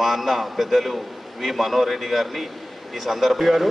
మా అన్న పెద్దలు వి మనోహరెడ్డి గారిని ఈ సందర్భం గారు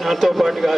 నాతో పాటుగా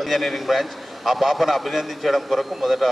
ఇంజనీరింగ్ బ్రాంచ్ ఆ పాపను అభినందించడం కొరకు మొదట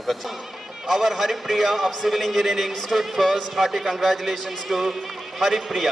ఒక our Haripriya of civil engineering stood first hearty congratulations to Haripriya.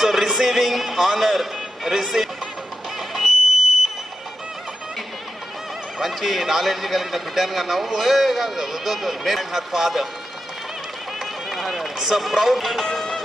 So receiving honour receive మంచి నాలెడ్జ్ కలిగిన బిడ్డను కన్నావు. ఏ కాదు, వద్దు, వద్దు. మేము and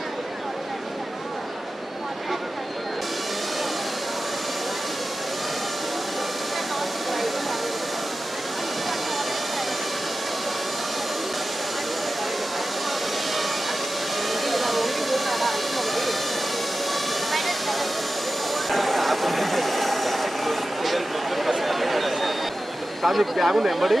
her father. So proud. కాదు బ్యాగ్ ఉంది ఎంబడి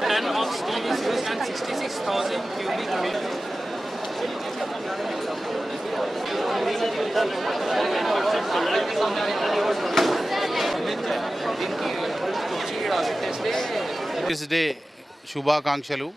Ten of steel is used and 66,000 cubic meter. Engineers day శుభాకాంక్షలు.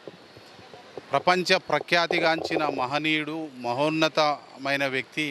ప్రపంచ ప్రఖ్యాతిగాంచిన మహనీయుడు మహోన్నతమైన వ్యక్తి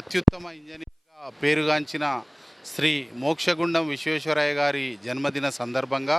అత్యుత్తమ ఇంజనీర్గా పేరుగాంచిన శ్రీ మోక్షగుండం విశ్వేశ్వరయ్య గారి జన్మదిన సందర్భంగా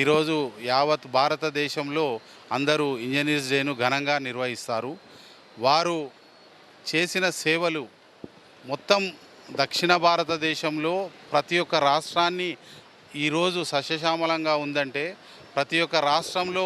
ఈరోజు యావత్ భారతదేశంలో అందరూ ఇంజనీర్స్ డేను ఘనంగా నిర్వహిస్తారు. వారు చేసిన సేవలు మొత్తం దక్షిణ భారతదేశంలో ప్రతి ఒక్క రాష్ట్రాన్ని ఈరోజు సస్యశ్యామలంగా ఉందంటే ప్రతి ఒక్క రాష్ట్రంలో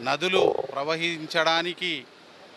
నదులు ప్రవహించడానికి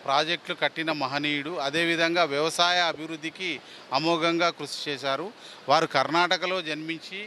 ప్రాజెక్టులు కట్టిన మహనీయుడు అదేవిధంగా వ్యవసాయ అభివృద్ధికి అమోఘంగా కృషి చేశారు. వారు కర్ణాటకలో జన్మించి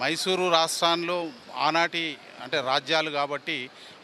మైసూరు రాష్ట్రంలో ఆనాటి అంటే రాజ్యాలు కాబట్టి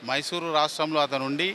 మైసూరు రాష్ట్రంలో అతను ఉండి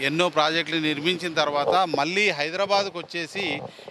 ఎన్నో ప్రాజెక్టులు నిర్మించిన తర్వాత మళ్ళీ హైదరాబాద్కు వచ్చేసి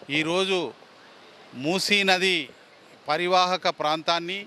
ఈరోజు మూసీ నది పరివాహక ప్రాంతాన్ని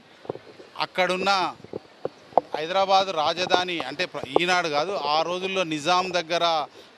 అక్కడున్న హైదరాబాద్ రాజధాని అంటే ఈనాడు కాదు ఆ రోజుల్లో నిజాం దగ్గర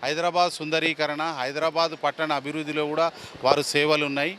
హైదరాబాద్ సుందరీకరణ హైదరాబాద్ పట్టణ అభివృద్ధిలో కూడా వారు సేవలు ఉన్నాయి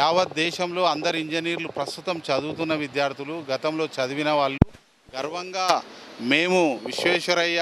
యావత్ దేశంలో అందరు ఇంజనీర్లు ప్రస్తుతం చదువుతున్న విద్యార్థులు గతంలో చదివిన వాళ్ళు. గర్వంగా మేము విశ్వేశ్వరయ్య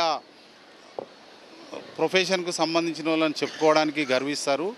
ప్రొఫెషన్కు సంబంధించిన వాళ్ళని చెప్పుకోవడానికి గర్విస్తారు.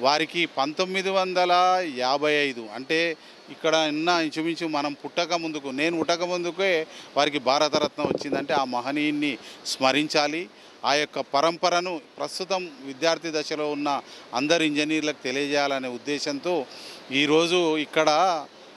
వారికి పంతొమ్మిది వందల యాభై ఐదు అంటే ఇక్కడ ఉన్న ఇంచుమించు మనం పుట్టక ముందుకు నేను పుట్టక ముందుకే వారికి భారతరత్న వచ్చిందంటే ఆ మహనీయుని స్మరించాలి. ఆ యొక్క పరంపరను ప్రస్తుతం విద్యార్థి దశలో ఉన్న అందరు ఇంజనీర్లకు తెలియజేయాలనే ఉద్దేశంతో ఈరోజు ఇక్కడ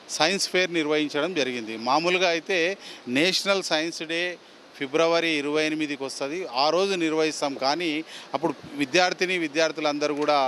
సైన్స్ ఫేర్ నిర్వహించడం జరిగింది. మామూలుగా అయితే నేషనల్ సైన్స్ డే ఫిబ్రవరి ఇరవై ఎనిమిదికి వస్తుంది. ఆ రోజు నిర్వహిస్తాం కానీ అప్పుడు విద్యార్థిని విద్యార్థులందరూ కూడా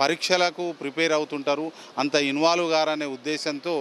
పరీక్షలకు ప్రిపేర్ అవుతుంటారు. అంత ఇన్వాల్వ్ గారనే ఉద్దేశంతో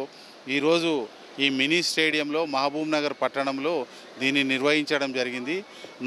ఈరోజు ఈ మినీ స్టేడియంలో మహబూబ్ నగర్ పట్టణంలో దీన్ని నిర్వహించడం జరిగింది.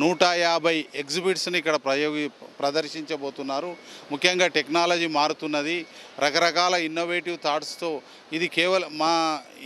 నూట యాభై ఎగ్జిబిట్స్ని ఇక్కడ ప్రయోగి ప్రదర్శించబోతున్నారు. ముఖ్యంగా టెక్నాలజీ మారుతున్నది. రకరకాల ఇన్నోవేటివ్ థాట్స్తో ఇది కేవలం మా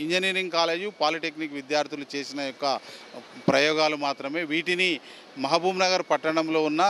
ఇంజనీరింగ్ కాలేజు పాలిటెక్నిక్ విద్యార్థులు చేసిన యొక్క ప్రయోగాలు మాత్రమే. వీటిని మహబూబ్ నగర్ పట్టణంలో ఉన్న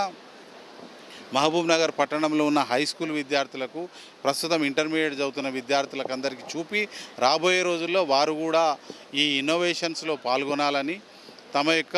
మహబూబ్ నగర్ పట్టణంలో ఉన్న హై స్కూల్ విద్యార్థులకు ప్రస్తుతం ఇంటర్మీడియట్ చదువుతున్న విద్యార్థులకు అందరికీ చూపి రాబోయే రోజుల్లో వారు కూడా ఈ ఇన్నోవేషన్స్లో పాల్గొనాలని తమ యొక్క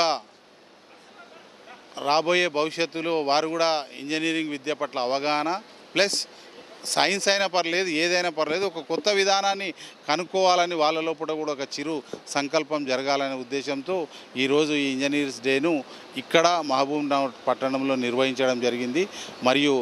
రాబోయే భవిష్యత్తులో వారు కూడా ఇంజనీరింగ్ విద్య పట్ల అవగాహన ప్లస్ సైన్స్ అయినా పర్లేదు ఏదైనా పర్లేదు ఒక కొత్త విధానాన్ని కనుక్కోవాలని వాళ్ళ లోపల కూడా ఒక చిరు సంకల్పం జరగాలనే ఉద్దేశంతో ఈరోజు ఈ ఇంజనీర్స్ డేను ఇక్కడ మహబూబ్ నగర్ పట్టణంలో నిర్వహించడం జరిగింది. మరియు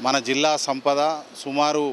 మన జిల్లా సంపద సుమారు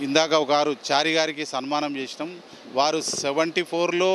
ఇందాక ఒకరు చారి గారికి సన్మానం చేసినాం. వారు సెవెంటీ ఫోర్లో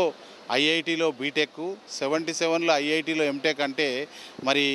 ఐఐటిలో బీటెక్ సెవెంటీ సెవెన్లో ఐఐటిలో ఎంటెక్ అంటే మరి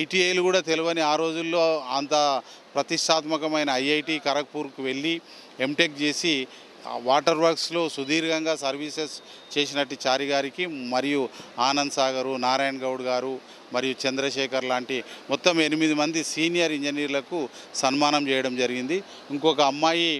ఐటీఐలు కూడా తెలియని ఆ రోజుల్లో అంత ప్రతిష్టాత్మకమైన ఐఐటి ఖరగ్పూర్కు వెళ్ళి ఎంటెక్ చేసి వాటర్ వర్క్స్లో సుదీర్ఘంగా సర్వీసెస్ చేసినట్టు చారి గారికి మరియు ఆనంద్ సాగరు నారాయణ గౌడ్ గారు మరియు చంద్రశేఖర్ లాంటి మొత్తం ఎనిమిది మంది సీనియర్ ఇంజనీర్లకు సన్మానం చేయడం జరిగింది. ఇంకొక అమ్మాయి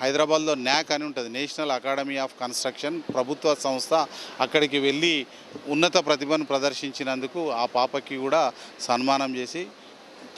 హైదరాబాద్లో న్యాక్ అని ఉంటుంది. నేషనల్ అకాడమీ ఆఫ్ కన్స్ట్రక్షన్ ప్రభుత్వ సంస్థ అక్కడికి వెళ్ళి ఉన్నత ప్రతిభను ప్రదర్శించినందుకు ఆ పాపకి కూడా సన్మానం చేసి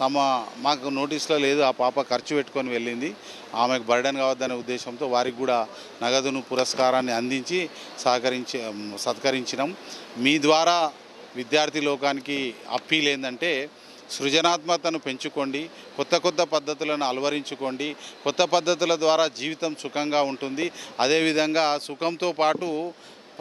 తమ మాకు నోటీస్లో లేదు ఆ పాప ఖర్చు పెట్టుకొని వెళ్ళింది. ఆమెకు బర్డన్ కావద్దనే ఉద్దేశంతో వారికి కూడా నగదును పురస్కారాన్ని అందించి సహకరించి సత్కరించినాం. మీ ద్వారా విద్యార్థి లోకానికి అప్పీల్ ఏంటంటే సృజనాత్మకతను పెంచుకోండి కొత్త కొత్త పద్ధతులను అలవరించుకోండి కొత్త పద్ధతుల ద్వారా జీవితం సుఖంగా ఉంటుంది. అదేవిధంగా సుఖంతో పాటు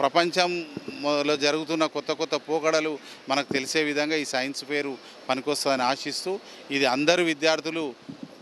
ప్రపంచంలో జరుగుతున్న కొత్త కొత్త పోకడలు మనకు తెలిసే విధంగా ఈ సైన్స్ పేరు పనికొస్తుందని ఆశిస్తూ ఇది అందరు విద్యార్థులు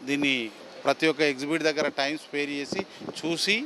దీన్ని ప్రతి ఒక్క ఎగ్జిబిట్ దగ్గర టైం స్పేర్ చేసి చూసి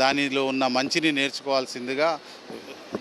దానిలో ఉన్న మంచిని నేర్చుకోవాల్సిందిగా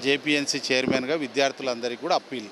జేపీఎన్సీ చైర్మన్గా విద్యార్థులందరికీ కూడా అప్పీల్.